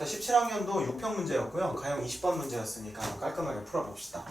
자, 17학년도 6평 문제였고요. 가형 20번 문제였으니까 깔끔하게 풀어봅시다.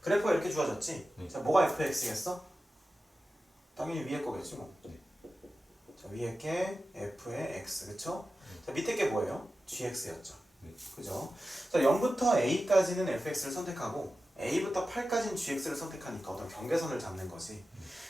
그래프가 이렇게 주어졌지? 네. 자, 뭐가 fx겠어? 당연히 위에 거겠지 뭐. 네. 자, 위에 게 f의 x, 그쵸? 자, 밑에 게 뭐예요? gx였죠. 네. 그죠? 자, 0부터 a까지는 fx를 선택하고 a부터 8까지는 gx를 선택하니까 어떤 경계선을 잡는 거지.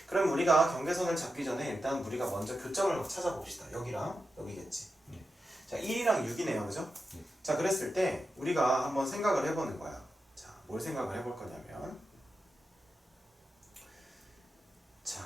그럼 우리가 경계선을 잡기 전에 일단 우리가 먼저 교점을 찾아봅시다. 여기랑 여기겠지. 네. 자, 1이랑 6이네요. 그죠? 네. 자, 그랬을 때 우리가 한번 생각을 해보는 거야. 자, 뭘 생각을 해볼 거냐면 자,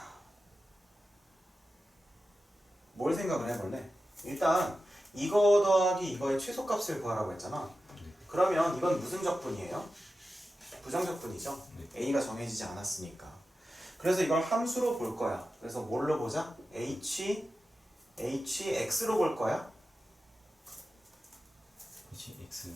뭘 생각을 해볼래? 일단 이거 더하기 이거의 최소값을 구하라고 했잖아. 네. 그러면 이건 무슨 적분이에요? 부정적분이죠. 네. a가 정해지지 않았으니까. 그래서 이걸 함수로 볼 거야. 그래서 뭘로 보자? h h x로 볼 거야. 그치 x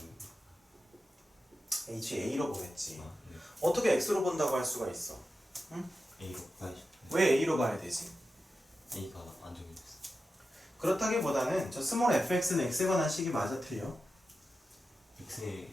h a로 보겠지. 아 네. 어떻게 x로 본다고 할 수가 있어? a로 봐야죠. 왜 a로 봐야 되지? a가 안 정해졌어. 그렇다기보다는 저 스몰 fx는 x에 관한 식이 맞아 틀려? x에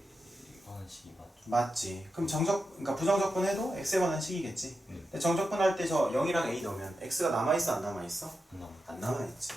관한 식이 맞죠. 맞지. 그럼 정적, 그러니까 부정적분 해도 x에 관한 식이겠지. 네. 근데 정적분 할 때 저 0이랑 a 넣으면 x가 남아 있어 안 남아 있어? 안 남아. 안 남아 있지.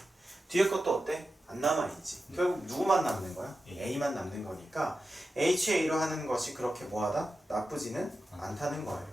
뒤에 것도 어때? 안 남아있지. 네. 결국 누구만 남는 거야? A. a만 남는 거니까 ha로 하는 것이 그렇게 뭐하다? 나쁘지는 안 않다는 거예요.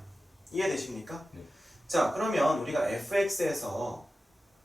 이해되십니까? 네. 자 그러면 우리가 fx에서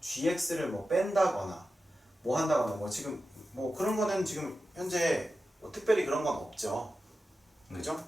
gx를 뭐 뺀다거나 뭐 한다거나 뭐 지금 뭐 그런 거는 지금 현재 뭐 특별히 그런 건 없죠. 네. 그죠?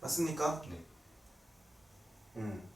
맞습니까? 네. 음.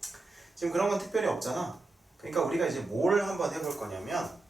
지금 그런 건 특별히 없잖아. 그러니까 우리가 이제 뭘 한번 해볼 거냐면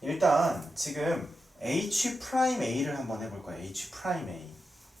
일단 지금 h 프라임 a를 한번 해볼 거야. h 프라임 a.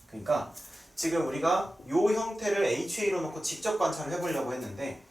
그러니까 지금 우리가 요 형태를 ha로 놓고 직접 관찰을 해보려고 했는데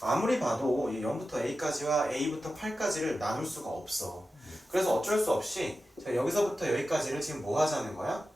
아무리 봐도 이 0부터 a까지와 a부터 8까지를 나눌 수가 없어. 그래서 어쩔 수 없이 자, 여기서부터 여기까지를 지금 뭐 하자는 거야?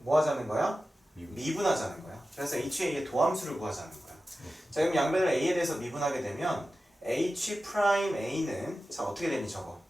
뭐 하자는 거야? 미분. 미분하자는 거야. 그래서 HA의 도함수를 구하자는 거야. 네. 자, 그럼 양변을 A에 대해서 미분하게 되면 H 프라임 A는 자 어떻게 되니 저거?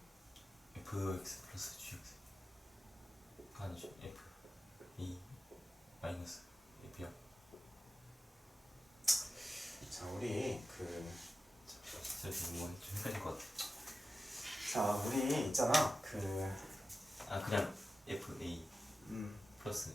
fx 플러스 gx 아니죠. f a 마이너스 f야. 자, 우리 그 진짜 뭐좀 헷갈릴 것 같아. 자, 우리 있잖아. 그 아 그냥 f a 음, 플러스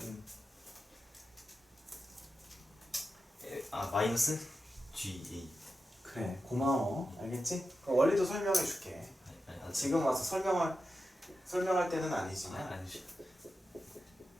음. 에, 아 마이너스 g a 그래. 고마워. 알겠지? 그럼 원리도 설명해 줄게. 아니 아니 아니 지금 와서 설명할 설명할 때는 아, 아니지만 아니죠.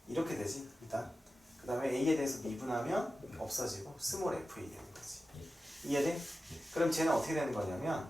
이렇게 되지. 일단 그 다음에 A에 대해서 미분하면 없어지고 스몰 FA 되는 거지. 이해돼? 그럼 쟤는 어떻게 되는 거냐면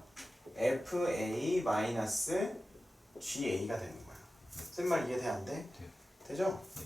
FA 마이너스 GA가 되는 거야. 쓴말 이해 돼 안 돼? 돼요. 되죠? 네.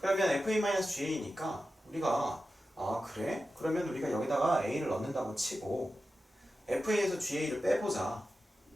그러면 FA 마이너스 GA니까 우리가 아 그래? 그러면 우리가 여기다가 A를 넣는다고 치고 FA에서 GA를 빼보자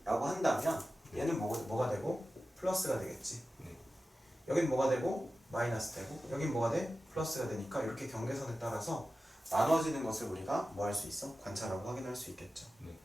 라고 한다면 얘는 뭐, 뭐가 되고 플러스가 되겠지. 네. 여긴 뭐가 되고 마이너스 되고 여긴 뭐가 돼? 플러스가 되니까 이렇게 경계선에 따라서 나눠지는 것을 우리가 뭐 할 수 있어? 관찰하고 확인할 수 있겠죠. 네.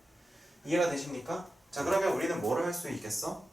이해가 되십니까? 자 그러면 우리는 뭐를 할 수 있겠어?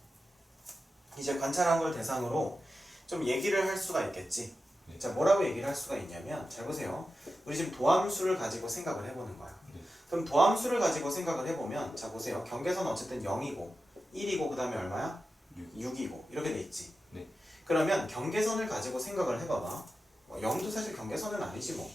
이제 관찰한 걸 대상으로 좀 얘기를 할 수가 있겠지. 네. 자 뭐라고 얘기를 할 수가 있냐면 잘 보세요. 우리 지금 도함수를 가지고 생각을 해보는 거야. 네. 그럼 도함수를 가지고 생각을 해보면 자 보세요. 경계선은 어쨌든 0이고 1이고 그 다음에 얼마야? 6 6이고 이렇게 돼 있지. 네. 그러면 경계선을 가지고 생각을 해봐봐. 뭐 0도 사실 경계선은 아니지 뭐.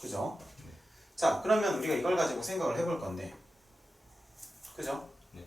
그죠? 네. 자 그러면 우리가 이걸 가지고 생각을 해볼 건데. 그죠? 네.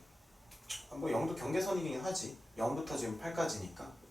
아, 뭐 0도 경계선이긴 하지. 0부터 지금 8까지니까.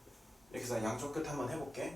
이렇게 해서 양쪽 끝 한번 해볼게.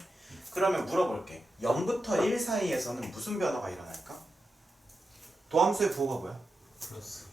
그러면 물어볼게. 0부터 1 사이에서는 무슨 변화가 일어날까? 도함수의 부호가 뭐야? 플러스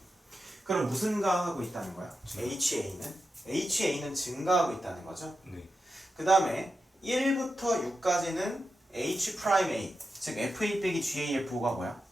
그럼 무슨 가하고 있다는 거야? HA는? HA는 증가하고 있다는 거죠. 네. 그 다음에 1부터 6까지는 H 프라임 A 즉 FA 빼기 GA의 부호가 뭐야?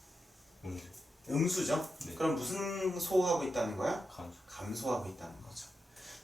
음수 음수죠. 네. 그럼 무슨 소하고 있다는 거야? 감수 감소하고 있다는 거죠.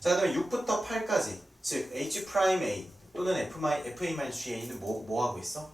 자, 그다음에 6부터 8까지 즉 H 프라임 A 또는 F FA GA는 뭐, 뭐 하고 있어?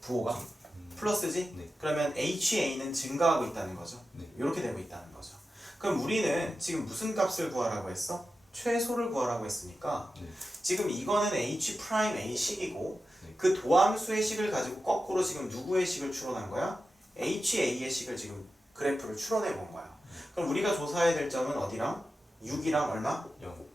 부호가 음, 플러스지? 네. 그러면 HA는 증가하고 있다는 거죠. 네. 이렇게 되고 있다는 거죠. 그럼 우리는 지금 무슨 값을 구하라고 했어? 최소를 구하라고 했으니까 네. 지금 이거는 h 프라임 a 식이고 네. 그 도함수의 식을 가지고 거꾸로 지금 누구의 식을 추론한 거야? HA의 식을 지금 그래프를 추론해 본 거야. 그럼 우리가 조사해야 될 점은 어디랑? 6이랑 얼마? 0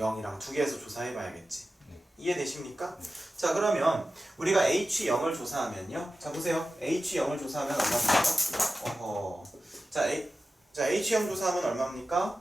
0이랑 두 개에서 조사해 봐야겠지. 네. 이해되십니까? 자 그러면 우리가 H0을 조사하면요. 자 보세요. H0을 조사하면 얼마입니까? 어허. 자, A, 자 H0 조사하면 얼마입니까?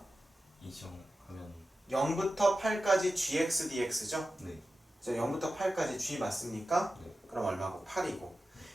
2정 하면 0부터 8까지 GX dx죠. 네 자 0부터 8까지 G 맞습니까? 네. 그럼 얼마고? 8이고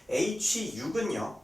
H6은요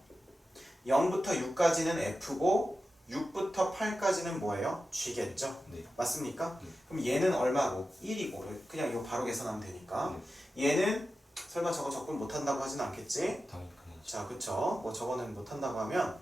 0부터 6까지는 F고 6부터 8까지는 뭐예요? G겠죠? 네. 맞습니까? 네. 그럼 얘는 얼마고? 1이고 그냥 이거 바로 계산하면 되니까 얘는 설마 저거 적분 못한다고 하진 않겠지? 당연히 자 그쵸? 뭐 저거는 못한다고 하면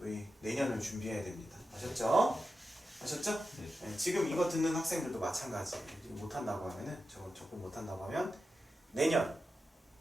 우리 내년을 준비해야 됩니다 아셨죠? 아셨죠? 네. 네, 지금 이거 듣는 학생들도 마찬가지. 못한다고 하면은 저거 적분 못한다고 하면 내년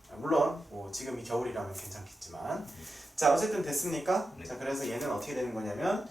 아, 물론 뭐 지금이 겨울이라면 괜찮겠지만 자 어쨌든 됐습니까? 네. 자 그래서 얘는 어떻게 되는 거냐면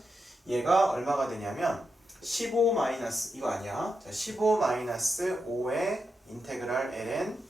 얘가 얼마가 되냐면 15 마이너스 이거 아니야. 자 15 마이너스 5의 인테그랄 ln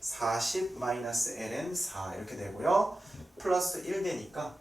40 마이너스 ln 4 이렇게 되고요. 플러스 1 되니까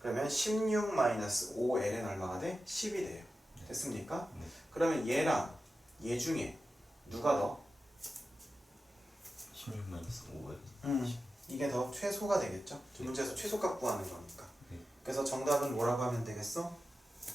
그러면 16 마이너스 5 ln 얼마가 돼? 10이 돼요. 됐습니까? 네. 그러면 얘랑 얘 중에 누가 더? 16 마이너스 5에 음, 이게 더 최소가 되겠죠? 문제에서 최소값 구하는 거니까. 네. 그래서 정답은 뭐라고 하면 되겠어?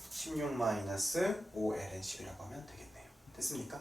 16 마이너스 5 ln 10이라고 하면 되겠네요. 됐습니까?